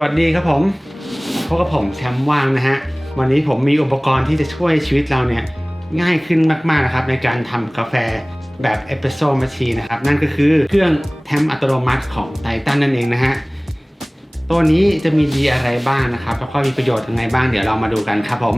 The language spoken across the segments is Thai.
สวัสดีครับผมพบกับผมแชมป์ว่างนะฮะ วันนี้ผมมีอุปกรณ์ที่จะช่วยชีวิตเราเนี่ยง่ายขึ้นมากๆนะครับในการทำกาแฟแบบเอสเปรสโซ่มาชีนะครับ นั่นก็คือเครื่องแทมอัตโนมัติของไททันนั่นเองนะฮะ ตัวนี้จะมีดีอะไรบ้างนะครับ แล้วก็มีประโยชน์ยังไงบ้างเดี๋ยวเรามาดูกันครับผม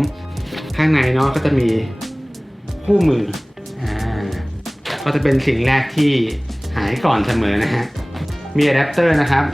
ข้างในเนาะก็จะมีคู่มืออ่าก็จะเป็นสิ่งแรกที่หายก่อนเสมอนะฮะมีอะแดปเตอร์นะครับ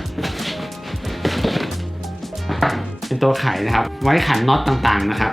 เป็นตัวไขนะครับ ไว้ขันน็อตต่างๆนะครับ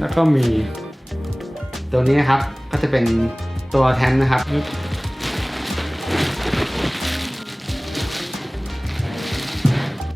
แล้วก็มีตัวนี้นะครับ ก็จะเป็นตัวแทนนะครับ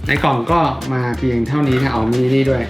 ในกล่องก็มาเพียงเท่านี้นะเอามีนี่ด้วย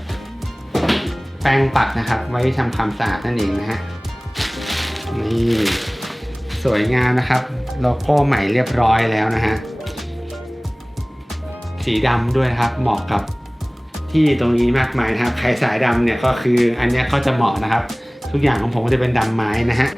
แปรงปัดนะครับ ไว้ทำความสะอาดนั่นเองนะฮะ นี่สวยงามนะครับ โลโก้ใหม่เรียบร้อยแล้วนะฮะ สีดำด้วยนะครับ เหมาะกับ ที่ตรงนี้มากมายนะครับ ใครสายดำเนี่ยก็คืออันเนี้ยก็จะเหมาะนะครับ ทุกอย่างของผมก็จะเป็นดำไม้นะฮะ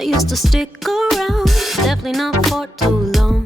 I used to stick around, definitely not for too long.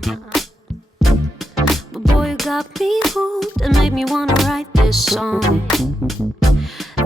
But boy, you got me hooked and made me wanna write this song.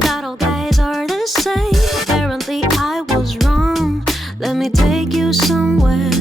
Thought all guys are the same. Apparently, I was wrong. Let me take you somewhere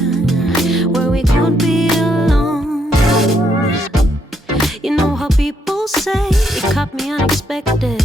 where we could be alone. say it caught me unexpected.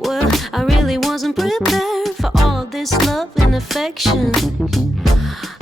Well, I really wasn't prepared for all this love and affection.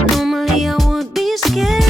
Normally, I would be scared.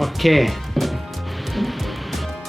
Okay,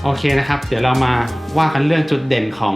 โอเคนะครับ เดี๋ยวเรามาว่ากันเรื่องจุดเด่นของ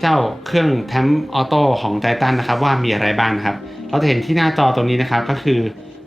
เจ้าเครื่องแทมออโต้ของไททันนะครับ ว่ามีอะไรบ้างครับ เราจะเห็นที่หน้าจอตรงนี้นะครับก็คือ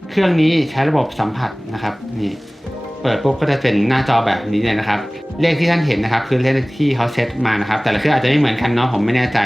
เครื่องนี้ใช้ระบบสัมผัสนะครับนี่เปิดปุ๊บก็จะเป็นหน้าจอแบบนี้เลยนะครับ เลขที่ท่านเห็นนะครับ คือเลขที่เขาเซตมานะครับ แต่ละเครื่องอาจจะไม่เหมือนกันเนาะผมไม่แน่ใจ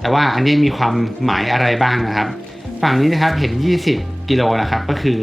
แต่ว่าอันนี้มีความหมายอะไรบ้างนะครับ ฝั่งนี้นะครับเห็น 20 กิโลนะครับ ก็คือ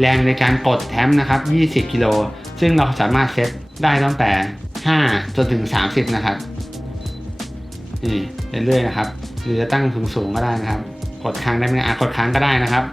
แรงในการกดแทมนะครับ 20 กิโลซึ่งเราสามารถเซตได้ตั้งแต่ 5จนถึง 30 นะครับ นี่เรื่อยๆนะครับ หรือจะตั้งสูงๆก็ได้นะครับ กดค้างได้ไหมอะกดค้างก็ได้นะครับ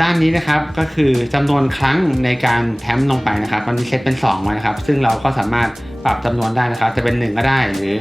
ด้านนี้นะครับก็คือจำนวนครั้งในการแทมลงไปนะครับมันมีเซตเป็น2ไว้นะครับ ซึ่งเราก็สามารถปรับจำนวนได้นะครับ จะเป็น 1 ก็ได้หรือ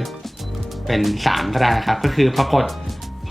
เป็น 3 ก็ได้นะครับ ก็คือพอกด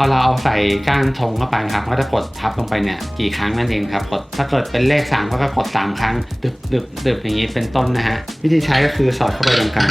อเราเอาใส่ก้านชงเข้าไปครับก็จะกดทับลงไปเนี่ยกี่ครั้งนั่นเองครับกดถ้าเกิดเป็นเลข3ก็กด 3 ครั้งดึบดึบดึบอย่างนี้เป็นต้นนะฮะวิธีใช้ก็คือสอดเข้าไปตรงกลาง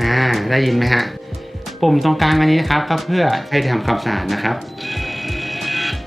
อ่าได้ยินไหมฮะปุ่มตรงกลางอันนี้นะครับก็เพื่อให้ทำความสะอาดนะครับ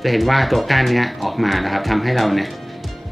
จะเห็นว่าตัวก้านเนี้ยออกมานะครับทำให้เราเนี่ย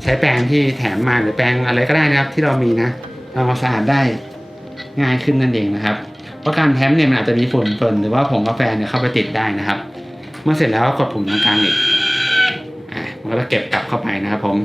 ใช้แปรงที่แถมมาหรือแปรงอะไรก็ได้นะครับ ที่เรามีนะทำความสะอาดได้ง่ายขึ้นนั่นเองนะครับ เพราะการแทมเนี่ยมันอาจจะมีฝุ่นเปิ่นหรือว่าผงกาแฟเนี่ยเข้าไปติดได้นะครับ เมื่อเสร็จแล้วก็กดปุ่มตรงกลางอีกอะมันก็จะเก็บกลับเข้าไปนะครับผม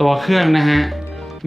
ตัวเครื่องนะฮะ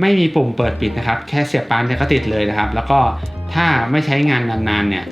ไม่มีปุ่มเปิดปิดนะครับ แค่เสียบปลั๊กเนี่ยก็ติดเลยนะครับ แล้วก็ถ้าไม่ใช้งานนานๆเนี่ย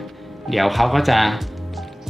เดี๋ยวเขาก็จะ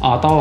ออโต้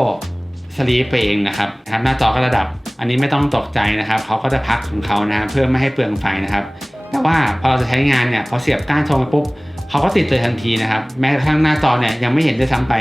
สลีปไปเองนะครับนะครับหน้าจอก็ระดับ อันนี้ไม่ต้องตกใจนะครับเขาก็จะพักของเขานะเพื่อไม่ให้เปลืองไฟนะครับ แต่ว่าพอเราจะใช้งานเนี่ยพอเสียบก้านชงไปปุ๊บ เขาก็ติดเลยทันทีนะครับ แม้กระทั่งหน้าจอเนี่ยยังไม่เห็นด้วยซ้ำไป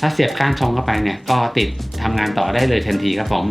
ถ้าเสียบก้านชงเข้าไปเนี่ยก็ติดทำงานต่อได้เลยทันทีครับผม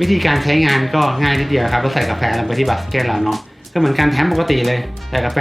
วิธีการใช้งานก็ง่ายนิดเดียวครับเราใส่กาแฟลงไปที่บาสเกตเราเนาะก็เหมือนการแทมปกติเลยใส่กาแฟ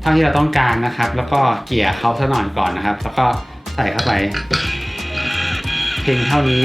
เท่าที่เราต้องการนะครับ แล้วก็เกี่ยเขาซะหน่อยก่อนนะครับ แล้วก็ใส่เข้าไปเพียงเท่านี้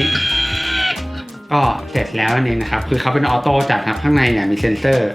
ก็เสร็จแล้วนั่นเองนะครับ คือเขาเป็นออโต้จัดครับข้างในเนี่ยมีเซ็นเซอร์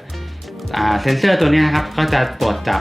อ่าเซ็นเซอร์ตัวนี้นะครับก็จะตรวจจับ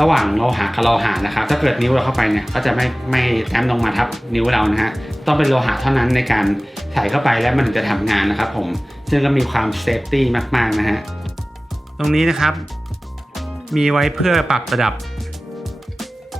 ระหว่างโลหะกับโลหะนะครับถ้าเกิดนิ้วเราเข้าไปเนี่ยก็จะไม่ไม่แต้มลงมาทับนิ้วเรานะฮะต้องเป็นโลหะเท่านั้นในการใส่เข้าไปแล้วมันถึงจะทำงานนะครับผมซึ่งก็มีความเซฟตี้มากๆนะฮะตรงนี้นะครับ มีไว้เพื่อปรับระดับ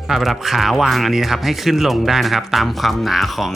ปรับระดับขาวางอันนี้นะครับ ให้ขึ้นลงได้นะครับ ตามความหนาของ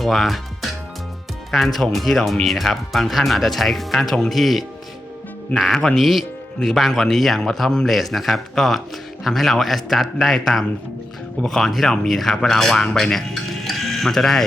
ตัวก้านชงที่เรามีนะครับ บางท่านอาจจะใช้ก้านชงที่หนากว่านี้ หรือบางกว่านี้อย่าง bottomless นะครับ ก็ ทำให้เรา adjust ได้ตามอุปกรณ์ที่เรามีนะครับ เวลาวางไปเนี่ย มันจะได้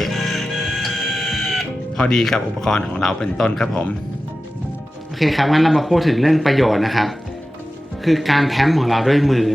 พอดีกับอุปกรณ์ของเราเป็นต้นครับผม โอเคครับงั้นเรามาพูดถึงเรื่องประโยชน์นะครับ คือการแทมของเราด้วยมือ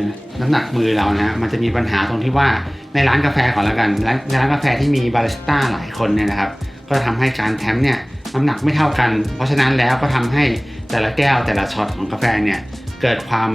น้ำหนักมือเรานะมันจะมีปัญหาตรงที่ว่าในร้านกาแฟก่อนแล้วกันร้านในร้านกาแฟที่มีบาริสต้าหลายคนเนี่ยนะครับ ก็ทำให้การแทมเนี่ยน้ำหนักไม่เท่ากัน เพราะฉะนั้นแล้วก็ทำให้แต่ละแก้วแต่ละช็อตของกาแฟเนี่ยเกิดความ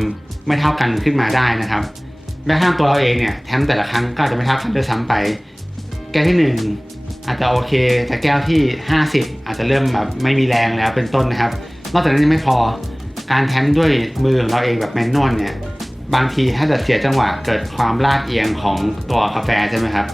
ไม่เท่ากันขึ้นมาได้นะครับแม้กระทั่งตัวเราเองเนี่ยแทมแต่ละครั้งก็อาจจะไม่เท่ากันด้วยซ้ำไป แก้วที่หนึ่งอาจจะโอเค แต่แก้วที่ 50 อาจจะเริ่มแบบไม่มีแรงแล้วเป็นต้นนะครับ นอกจากนั้นยังไม่พอการแทมด้วยมือของเราเองแบบแมนนวลเนี่ยบางทีถ้าเกิดเสียจังหวะเกิดความลาดเอียงของตัวกาแฟใช่ไหมครับ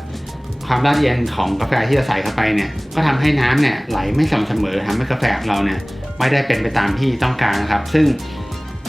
ความลาดเอียงของกาแฟที่เราใส่เข้าไปเนี่ยก็ทำให้น้ำเนี่ยไหลไม่สม่ำเสมอทำให้กาแฟของเราเนี่ยไม่ได้เป็นไปตามที่ต้องการนะครับ ซึ่ง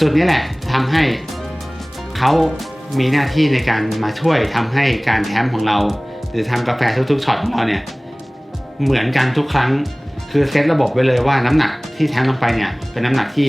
จุดนี้แหละทำให้ เขามีหน้าที่ในการมาช่วยทำให้การแทมของเรา หรือทำกาแฟทุกๆช็อตของเราเนี่ยเหมือนกันทุกครั้งคือเซตระบบไว้เลยว่าน้ำหนักที่แทงลงไปเนี่ยเป็นน้ำหนักที่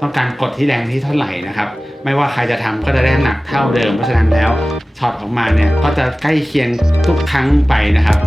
ต้องการกดที่แรงที่เท่าไหร่นะครับ ไม่ว่าใครจะทำก็จะได้น้ำหนักเท่าเดิม เพราะฉะนั้นแล้วช็อตออกมาเนี่ยก็จะใกล้เคียงทุกครั้งไปนะครับ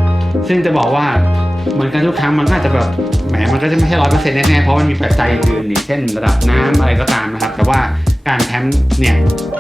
ซึ่งจะบอกว่าเหมือนกันทุกครั้งมันก็อาจจะแบบแหมมันก็จะไม่ใช่ร้อยเปอร์เซ็นต์แน่ๆเพราะมันมีปัจจัยอื่นๆนี่เช่นระดับน้ำอะไรก็ตามนะครับ แต่ว่า การแทมเนี่ย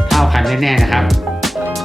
เท่ากันแน่ๆนะครับ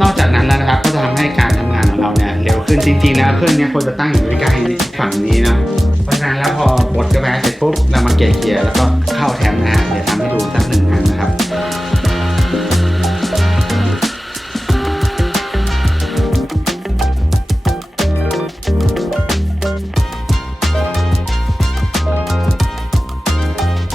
นอกจากนั้นแล้วนะครับก็จะทำให้การทำงานของเราเนี่ยเร็วขึ้นจริง ๆ แล้วเครื่องเนี้ควรจะตั้งอยู่ใกล้ๆฝั่งนี้เนาะเพราะฉะนั้นแล้วพอบดกาแฟเสร็จปุ๊บเรามาเกลี่ยแล้วก็เข้าแทมนะฮะเดี๋ยวทำให้ดูสักหนึ่ง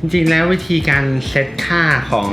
จริงๆแล้ววิธีการเซตค่าของ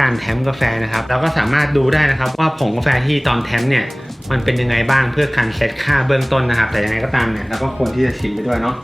การแทมกาแฟนะครับ เราก็สามารถดูได้นะครับ ว่าผงกาแฟที่ตอนแทมเนี่ยมันเป็นยังไงบ้างเพื่อการเซตค่าเบื้องต้นนะครับ แต่ยังไงก็ตามเนี่ยเราก็ควรที่จะชิมไปด้วยเนาะ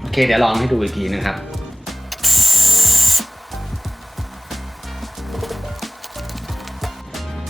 โอเค เดี๋ยวลองให้ดูอีกทีนะครับ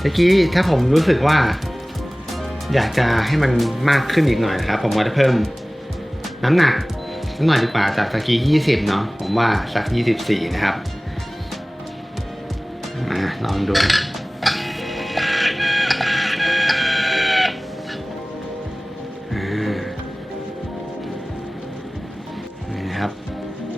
เมื่อกี้ถ้าผมรู้สึกว่า อยากจะให้มันมากขึ้นอีกหน่อยนะครับ ผมว่าจะเพิ่มน้ำหนัก หน่อยดีกว่าจากตะกี้ 20 เนาะผมว่าสัก 24 นะครับ มาลองดูนี่นะครับ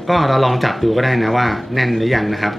ก็เราลองจับดูก็ได้นะว่าแน่นหรือยังนะครับ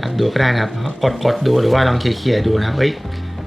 จับดูก็ได้นะครับ กดกดดูหรือว่าลองเคลียร์ดูนะครับเอ้ย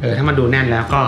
เออถ้ามันดูแน่นแล้วก็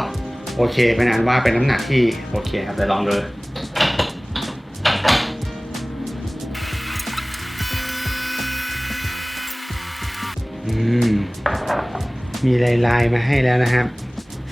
โอเคเป็นอันว่าเป็นน้ำหนักที่โอเคครับเดี๋ยวลองดูอื มมีลายลายมาให้แล้วนะครับ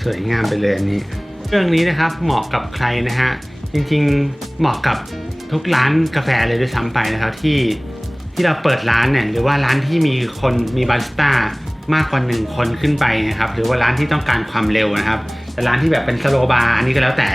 สวยงามไปเลยอันนี้ เครื่องนี้นะครับเหมาะกับใครนะฮะ จริงๆเหมาะกับทุกร้านกาแฟเลยด้วยซ้ำไปนะครับที่ที่เราเปิดร้านเนี่ยหรือว่าร้านที่มีคนมีบาริสต้ามากกว่าหนึ่งคนขึ้นไปนะครับ หรือว่าร้านที่ต้องการความเร็วนะครับ แต่ร้านที่แบบเป็นสโลบาร์อันนี้ก็แล้วแต่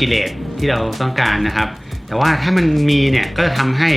กิเลสที่เราต้องการนะครับ แต่ว่าถ้ามันมีเนี่ยก็จะทำให้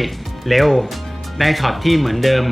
เร็วได้ช็อตที่เหมือนเดิม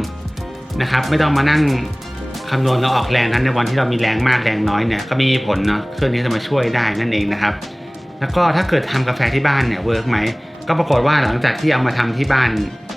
นะครับ ไม่ต้องมานั่งคำนวณเราออกแรงนั้นในวันที่เรามีแรงมากแรงน้อยเนี่ยก็มีผลเนาะเครื่องนี้จะมาช่วยได้นั่นเองนะครับ แล้วก็ถ้าเกิดทำกาแฟที่บ้านเนี่ยเวิร์กไหมก็ปรากฏว่าหลังจากที่เอามาทำที่บ้าน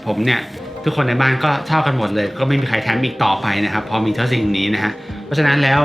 ผมเนี่ยทุกคนในบ้านก็ชอบกันหมดเลย ก็ไม่มีใครแถมอีกต่อไปนะครับ พอมีเท่าสิ่งนี้นะฮะเพราะฉะนั้นแล้ว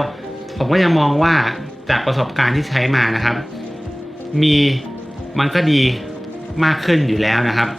ผมก็ยังมองว่าจากประสบการณ์ที่ใช้มานะครับ มีมันก็ดีมากขึ้นอยู่แล้วนะครับ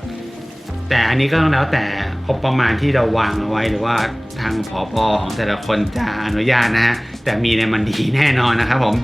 แต่อันนี้ก็ต้องแล้วแต่งบประมาณที่เราวางเอาไว้หรือว่าทางผอพอของแต่ละคนจะอนุญาตนะฮะแต่มีในมันดีแน่นอนนะครับผม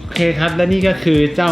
โอเคครับและนี่ก็คือเจ้า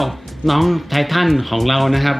น้องไททันของเรานะครับ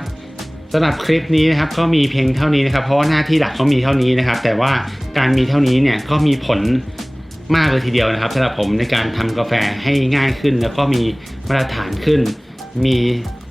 สำหรับคลิปนี้นะครับก็มีเพียงเท่านี้นะครับ เพราะว่าหน้าที่หลักเขามีเท่านี้นะครับ แต่ว่าการมีเท่านี้เนี่ยก็มีผลมากเลยทีเดียวนะครับสำหรับผมในการทำกาแฟให้ง่ายขึ้น แล้วก็มีมาตรฐานขึ้น มี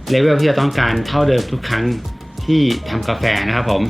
เลเวลที่จะต้องการเท่าเดิมทุกครั้ง ที่ทำกาแฟนะครับผม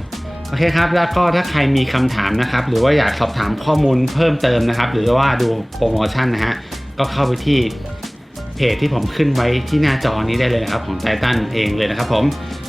โอเคครับ แล้วก็ถ้าใครมีคำถามนะครับ หรือว่าอยากสอบถามข้อมูลเพิ่มเติมนะครับ หรือว่าดูโปรโมชั่นนะฮะ ก็เข้าไปที่เพจที่ผมขึ้นไว้ที่หน้าจอนี้ได้เลยนะครับ ของไททันเองเลยนะครับผม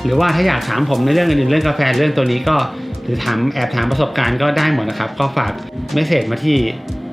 หรือว่าถ้าอยากถามผมในเรื่องอื่นเรื่องกาแฟเรื่องตัวนี้ก็หรือถามแอบถามประสบการณ์ก็ได้หมดนะครับ ก็ฝากเมสเซจมาที่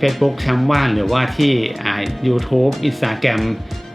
Facebook แชมป์ว่างหรือว่าที่อ่า YouTube Instagram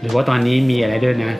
หรือว่าตอนนี้มีอะไรด้วยนะ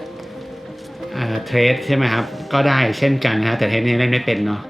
เทรดใช่ไหมครับ ก็ได้เช่นกันนะฮะแต่เทรดนี่เล่นไม่เป็นเนาะ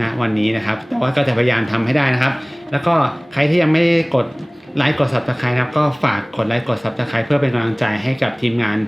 นะวันนี้นะครับ แต่ว่าก็จะพยายามทำให้ได้นะครับ แล้วก็ใครที่ยังไม่กดไลค์กด subscribe นะครับ ก็ฝากกดไลค์กด subscribe เพื่อเป็นกำลังใจให้กับทีมงาน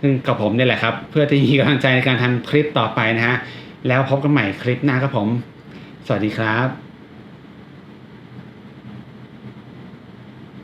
ซึ่งกับผมนี่แหละครับ เพื่อที่มีกำลังใจในการทำคลิปต่อไปนะฮะ แล้วพบกันใหม่คลิปหน้าครับผม สวัสดีครับ